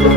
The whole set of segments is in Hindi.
नमस्कार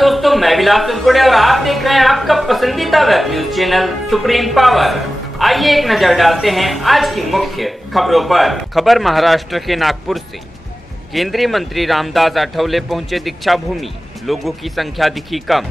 दोस्तों, मैं विलास तुलपुड़े और आप देख रहे हैं आपका पसंदीदा web news channel Supreme Power आइए एक नज़र डालते हैं आज की मुख्य खबरों पर। खबर महाराष्ट्र के नागपुर से। केंद्रीय मंत्री रामदास आठवले पहुँचे दीक्षा भूमि लोगों की संख्या दिखी कम।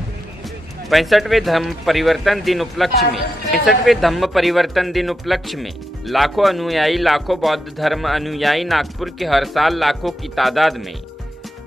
पैंसठवें धर्म परिवर्तन दिन उपलक्ष्य में, पैंसठवें धर्म परिवर्तन दिन उपलक्ष्य में, लाखों अनुयायी, लाखों बौद्ध धर्म अनुयायी नागपुर के हर साल लाखों की तादाद में।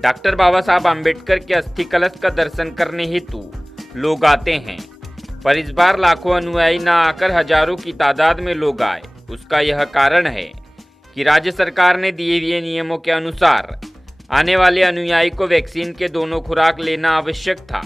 डॉक्टर बाबा साहब आम्बेडकर के अस्थि कलश का दर्शन करने हेतु लोग आते हैं। पर इस बार लाखों अनुयायी न आकर हज़ारों की तादाद में लोग आए। उसका यह कारण है कि राज्य सरकार ने दिए हुए नियमों के अनुसार आने वाले अनुयायी को वैक्सीन के दोनों खुराक लेना आवश्यक था।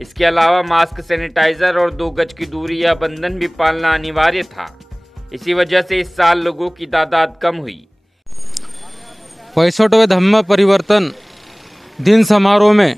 इसके अलावा मास्क, सैनिटाइजर और दो गज की दूरी या बंधन भी पालना अनिवार्य था। इसी वजह से इस साल लोगों की तादाद कम हुई। पैंसठवें धम्म परिवर्तन दिन समारोह में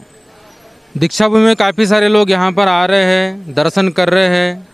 दीक्षा भूमि में काफ़ी सारे लोग यहाँ पर आ रहे हैं, दर्शन कर रहे हैं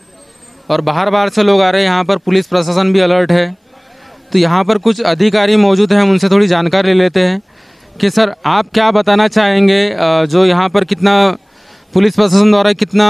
और बाहर बाहर से लोग आ रहे हैं। यहाँ पर पुलिस प्रशासन भी अलर्ट है। तो यहाँ पर कुछ अधिकारी मौजूद हैं उनसे थोड़ी जानकारी ले लेते हैं कि सर आप क्या बताना चाहेंगे जो यहाँ पर कितना पुलिस प्रशासन द्वारा कितना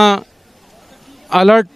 अलर्ट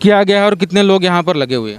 किया गया है और कितने लोग यहाँ पर लगे हुए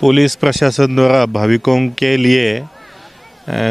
पुलिस प्रशासन द्वारा भाविकों के लिए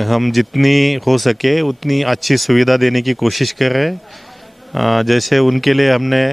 हम जितनी हो सके उतनी अच्छी सुविधा देने की कोशिश कर रहे हैं। जैसे उनके लिए हमने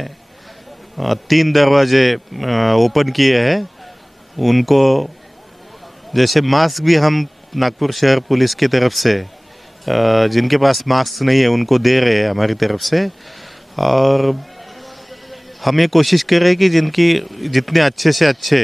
तीन दरवाजे ओपन किए हैं। उनको, जैसे मास्क भी हम नागपुर शहर पुलिस की तरफ़ से जिनके पास मास्क नहीं है, उनको दे रहे हैं हमारी तरफ़ से। और हम ये कोशिश कर रहे हैं कि जिनकी, जितने अच्छे से अच्छे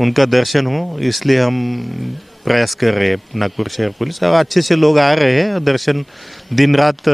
उनका दर्शन हो, इसलिए हम प्रयास कर रहे हैं नागपुर शहर पुलिस। और अच्छे से लोग आ रहे हैं, दर्शन दिन रात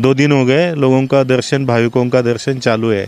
दो दिन हो गए, लोगों का दर्शन, भाविकों का दर्शन चालू है।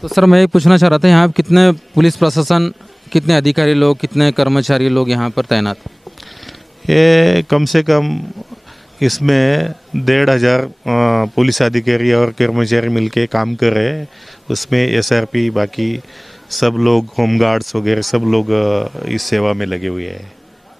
तो सर, मैं ये पूछना चाह रहा था, यहाँ कितने पुलिस प्रशासन, कितने अधिकारी लोग, कितने कर्मचारी लोग यहाँ पर तैनात? ये कम से कम इसमें डेढ़ हज़ार पुलिस अधिकारी और कर्मचारी मिलके काम कर रहे उसमें एसआरपी बाकी सब लोग, होम गार्ड्स वगैरह सब लोग इस सेवा में लगे हुए हैं।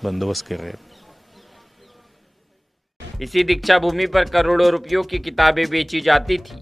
बंदोबस्त कर रहे हैं। इसी दीक्षा भूमि पर करोड़ों रुपयों की किताबें बेची जाती थी,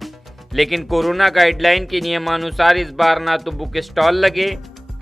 लेकिन कोरोना गाइडलाइन के नियमानुसार इस बार ना तो बुक स्टॉल लगे,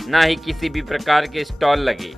ना ही किसी भी प्रकार के स्टॉल लगे।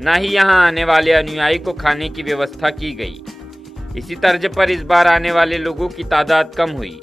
ना ही यहाँ आने वाले अनुयायी को खाने की व्यवस्था की गई। इसी तर्ज पर इस बार आने वाले लोगों की तादाद कम हुई।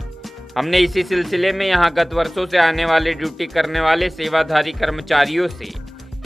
हमने इसी सिलसिले में यहाँ गत वर्षों से आने वाले ड्यूटी करने वाले सेवाधारी कर्मचारियों से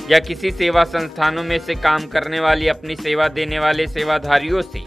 या किसी सेवा संस्थानों में से काम करने वाली अपनी सेवा देने वाले सेवाधारियों से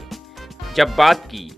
जब बात की,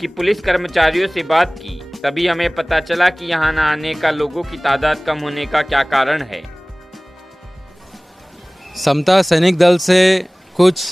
कि पुलिस कर्मचारियों से बात की, तभी हमें पता चला कि यहाँ न आने का लोगों की तादाद कम होने का क्या कारण है। समता सैनिक दल से कुछ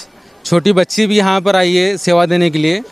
छोटी बच्ची भी यहाँ पर आई है सेवा देने के लिए।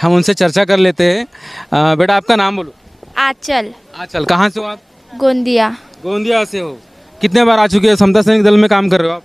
हम उनसे चर्चा कर लेते हैं। बेटा आपका नाम बोलो। आंचल। आचल कहाँ से हो आप? गोंदिया। गोंदिया से हो। कितने बार आ चुके हैं? समता सैनिक दल में काम कर रहे हो आप?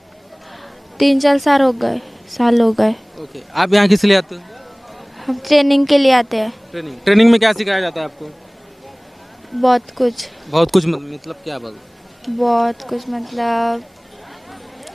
तीन चार साल हो गए साल हो गए। ओके आप यहाँ किस लिए आते हो? हम ट्रेनिंग के लिए आते हैं। ट्रेनिंग। ट्रेनिंग में क्या सिखाया जाता है आपको? बहुत कुछ। बहुत कुछ मतलब क्या बात? बहुत कुछ मतलब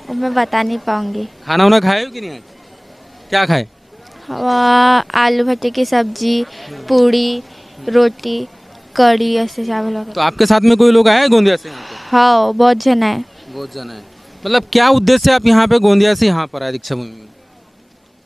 वो मैं बता नहीं पाऊँगी। खाना वाना खाए हो कि नहीं आज? क्या खाए? आलू भट्टे की सब्ज़ी पूड़ी रोटी कढ़ी ऐसे चावल वगैरह। तो आपके साथ में कोई लोग आए हैं गोंदिया से यहाँ पे? हाँ बहुत जन है बहुत जन है मतलब क्या उद्देश्य आप यहाँ पे गोंदिया से यहाँ पर आए दीक्षा भूमि में?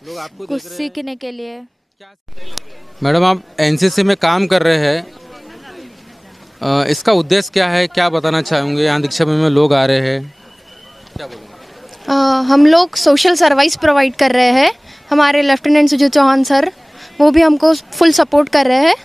लोग आपको कुछ सीखने के लिए। मैडम आप एनसीसी में काम कर रहे हैं। इसका उद्देश्य क्या है? क्या बताना चाहेंगे? यहाँ दीक्षा भूमि में लोग आ रहे हैं। क्या बोलेंगे? अ, हम लोग सोशल सर्विस प्रोवाइड कर रहे हैं। हमारे लेफ्टिनेंट सुजीत चौहान सर वो भी हमको फुल सपोर्ट कर रहे हैं।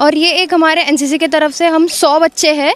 और ये एक हमारे एनसीसी की तरफ़ से हम सौ बच्चे हैं।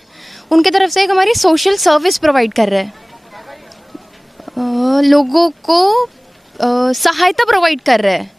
उनके तरफ़ से एक हमारी सोशल सर्विस प्रोवाइड कर रहे हैं। लोगों को अ, सहायता प्रोवाइड कर रहे हैं।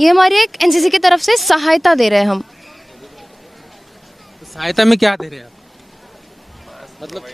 ये हमारी एक एनसीसी की तरफ़ से सहायता दे रहे हैं हम। सहायता में क्या दे रहे हैं आप? मतलब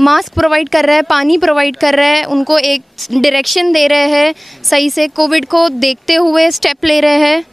मास्क प्रोवाइड कर रहे है पानी प्रोवाइड कर रहे हैं उनको एक डायरेक्शन दे रहे हैं सही से कोविड को देखते हुए स्टेप ले रहे हैं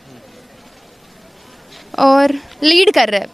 और लीड कर रहे हैं।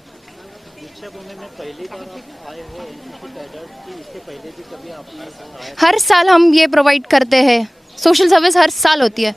हर साल हम ये प्रोवाइड करते हैं। सोशल सर्विस हर साल होती है।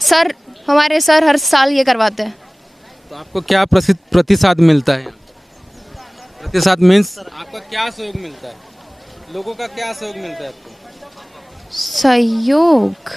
सर हमारे सर हर साल ये करवाते हैं। तो आपको क्या प्रतिसाद मिलता है? प्रतिसाद मीन्स आपका क्या सहयोग मिलता है? लोगों का क्या सहयोग मिलता है आपको? सहयोग?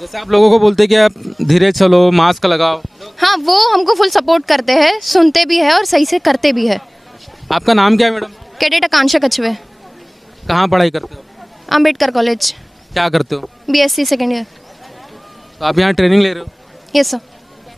जैसे आप लोगों को बोलते हैं कि आप धीरे चलो मास्क लगाओ। हाँ वो हमको फुल सपोर्ट करते हैं सुनते भी है और सही से करते भी है। आपका नाम क्या है मैडम? कैडेट आकांक्षा कछवे कहाँ पढ़ाई करते हो? अंबेडकर कॉलेज। क्या करते हो? B S C second year तो आप यहाँ ट्रेनिंग ले रहे हो? यस सर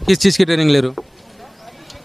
किस चीज़ की ट्रेनिंग ले रहे हो?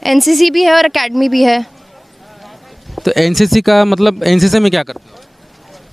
एनसीसी भी है और अकेडमी भी है। तो एनसीसी का मतलब एनसीसी में क्या करते हो?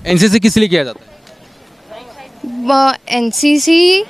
एनसीसी किस लिए किया जाता है? एनसीसी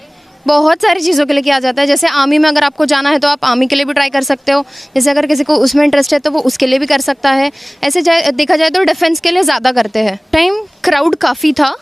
बहुत सारी चीज़ों के लिए किया जाता है। जैसे आर्मी में अगर आपको जाना है तो आप आर्मी के लिए भी ट्राई कर सकते हो। जैसे अगर किसी को उसमें इंटरेस्ट है तो वो उसके लिए भी कर सकता है। ऐसे जाए देखा जाए तो डिफेंस के लिए ज़्यादा करते हैं। टाइम क्राउड काफ़ी था।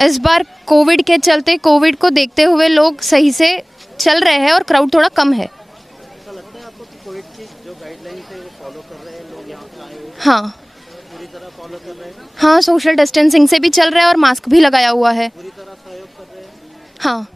इस बार कोविड के चलते कोविड को देखते हुए लोग सही से चल रहे हैं और क्राउड थोड़ा कम है। हाँ। हाँ सोशल डिस्टेंसिंग से भी चल रहा है और मास्क भी लगाया हुआ है। हाँ।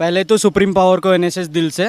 पहले तो सुप्रीम पावर को एनएसएस दिल से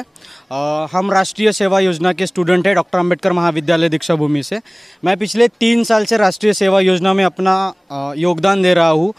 आ, हम राष्ट्रीय सेवा योजना के स्टूडेंट हैं डॉक्टर अंबेडकर महाविद्यालय दीक्षा भूमि से। मैं पिछले तीन साल से राष्ट्रीय सेवा योजना में अपना आ, योगदान दे रहा हूँ।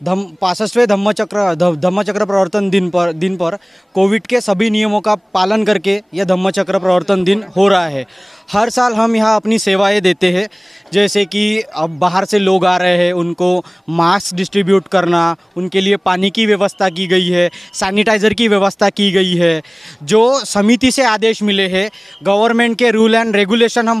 धम पासठवें धम्मचक्र धम्मचक्र प्रवर्तन दिन पर दिन पर कोविड के सभी नियमों का पालन करके यह धम्मचक्र प्रवर्तन दिन हो रहा है। हर साल हम यहाँ अपनी सेवाएँ देते हैं, जैसे कि अब बाहर से लोग आ रहे हैं, उनको मास्क डिस्ट्रीब्यूट करना, उनके लिए पानी की व्यवस्था की गई है, सैनिटाइज़र की व्यवस्था की गई है। जो समिति से आदेश मिले हैं, गवर्नमेंट के रूल एंड रेगुलेशन हम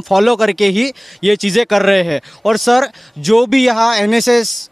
फॉलो करके ही ये चीज़ें कर रहे हैं। और सर, जो भी यहाँ एन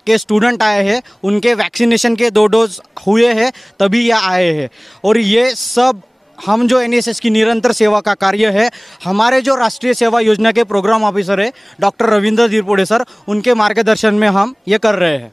के स्टूडेंट आए हैं उनके वैक्सीनेशन के दो डोज हुए हैं तभी यहाँ आए हैं। और ये सब हम जो एनएसएस की निरंतर सेवा का कार्य है हमारे जो राष्ट्रीय सेवा योजना के प्रोग्राम ऑफिसर है डॉक्टर रविंद्र धीरपुड़े सर उनके मार्गदर्शन में हम ये कर रहे हैं।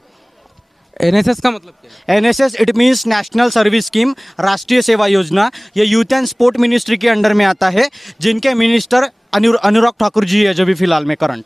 एनएसएस का मतलब क्या N S S it means national service scheme राष्ट्रीय सेवा योजना। ये यूथ एंड स्पोर्ट मिनिस्ट्री के अंडर में आता है जिनके मिनिस्टर अनु अनुराग ठाकुर जी है जो भी फ़िलहाल में करंट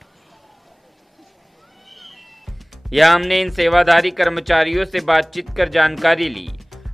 यह हमने इन सेवाधारी कर्मचारियों से बातचीत कर जानकारी ली।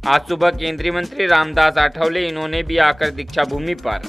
आज सुबह केंद्रीय मंत्री रामदास आठवले, इन्होंने भी आकर दीक्षा भूमि पर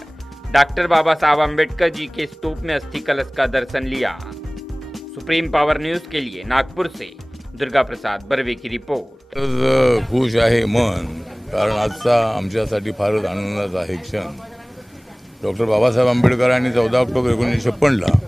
डॉक्टर बाबा साहब अंबेडकर जी के स्तूप में अस्थि कलश का दर्शन लिया। सुप्रीम पावर न्यूज़ के लिए नागपुर से दुर्गा प्रसाद बर्वे की रिपोर्ट। खुश आहे मन, कारण आजचा आमच्यासाठी फारच आनंदाचा आहे क्षण. डॉक्टर बाबासाहेब आंबेडकरांनी चौदा ऑक्टोबर एकोणीसशे छप्पनला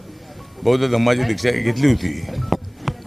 बौद्ध धम्माची दीक्षा घेतली होती.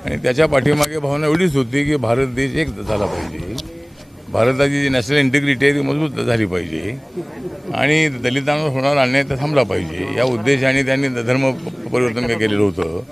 आणि त्याच्या पाठीमागे भावना एवढीच होती की भारत देश एक झाला पाहिजे. भारताची जी नॅशनल इंटिग्रिटी आहे ती मजबूत झाली पाहिजे. आणि दलितांवर होणार अन्याय तर थांबला पाहिजे. या उद्देशाने त्यांनी धर्म परिवर्तन काय केलेलं होतं.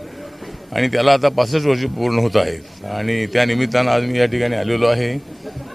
आणि त्याला आता पासष्ट वर्ष पूर्ण होत आहेत. आणि त्या निमित्तानं आज मी या ठिकाणी आलेलो आहे.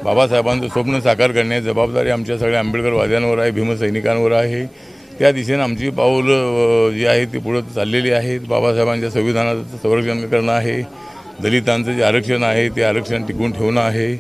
बाबासाहेबांचं स्वप्न साकार करण्याची जबाबदारी आमच्या सगळ्या आंबेडकरवाद्यांवर आहे भीमसैनिकांवर आहे. त्या दिशेनं आमची पाऊलं जी आहेत ती पुढं चाललेली आहेत. बाबासाहेबांच्या संविधानाचं संरक्षण करणं आहे. दलितांचं जे आरक्षण आहे ते आरक्षण टिकवून ठेवणं आहे.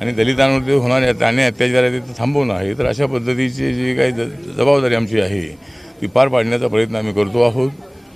आणि दलितांवरती होणारे अन्याय अत्याचार आहे ते थांबवणं आहे. तर अशा पद्धतीची जी काही ज- जबाबदारी आमची आहे ती पार पाडण्याचा प्रयत्न आम्ही करतो आहोत.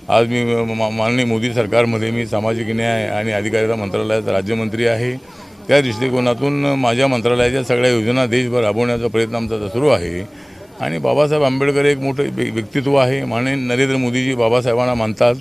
आज मी मा- माननीय मोदी सरकारमध्ये मी सामाजिक न्याय आणि अधिकारिता मंत्रालयाचा राज्यमंत्री आहे. त्या दृष्टिकोनातून माझ्या मंत्रालयाच्या सगळ्या योजना देशभर राबवण्याचा प्रयत्न आमचा सुरू आहे. आणि बाबासाहेब आंबेडकर एक मोठं व्यक्तित्व आहे. माने नरेंद्र मोदीजी बाबासाहेबांना मानतात.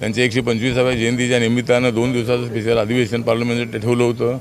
त्यांच्या एकशे पंचवीसाव्या जयंतीच्या निमित्तानं दोन दिवसाचं स्पेशल अधिवेशन पार्लमेंट ठेवलं होतं.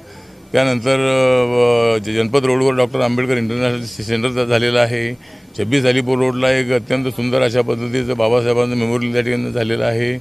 त्यानंतर जनपद रोडवर डॉक्टर आंबेडकर इंटरनॅशनल सेंटर झालेलं आहे. छब्बीस अलीपूर रोडला एक अत्यंत सुंदर अशा पद्धतीचं बाबासाहेबांचं मेमोरियल त्या ठिकाणी झालेलं आहे.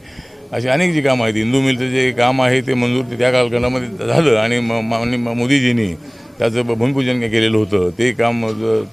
अशी अनेक जी कामं आहेत. हिंदू मिलचं जे काम आहे ते मंजूर ते त्या कालखंडामध्ये झालं आणि म- माननीय मोदीजींनी त्याचं भूमिपूजन केलेलं होतं. ते काम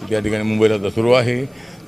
त्या ठिकाणी मुंबईला आता सुरू आहे.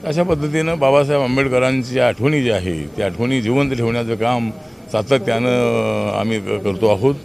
अशा पद्धतीनं बाबासाहेब आंबेडकरांची आठवणी जी आहे त्या आठवणी जिवंत ठेवण्याचं काम सातत्यानं आम्ही क- करतो आहोत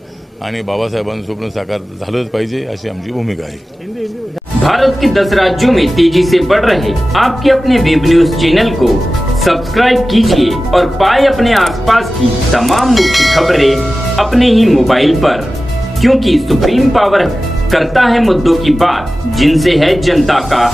आणि बाबासाहेबांचं स्वप्न साकार झालंच पाहिजे अशी आमची भूमिका आहे. भारत के दस राज्यों में तेजी से बढ़ रहे आपके अपने वेब न्यूज चैनल को सब्सक्राइब कीजिए और पाए अपने आसपास की तमाम मुख्य खबरें अपने ही मोबाइल पर क्योंकि सुप्रीम पावर करता है मुद्दों की बात, जिनसे है जनता का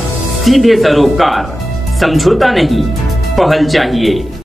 सीधे सरोकार। समझौता नहीं, पहल चाहिए।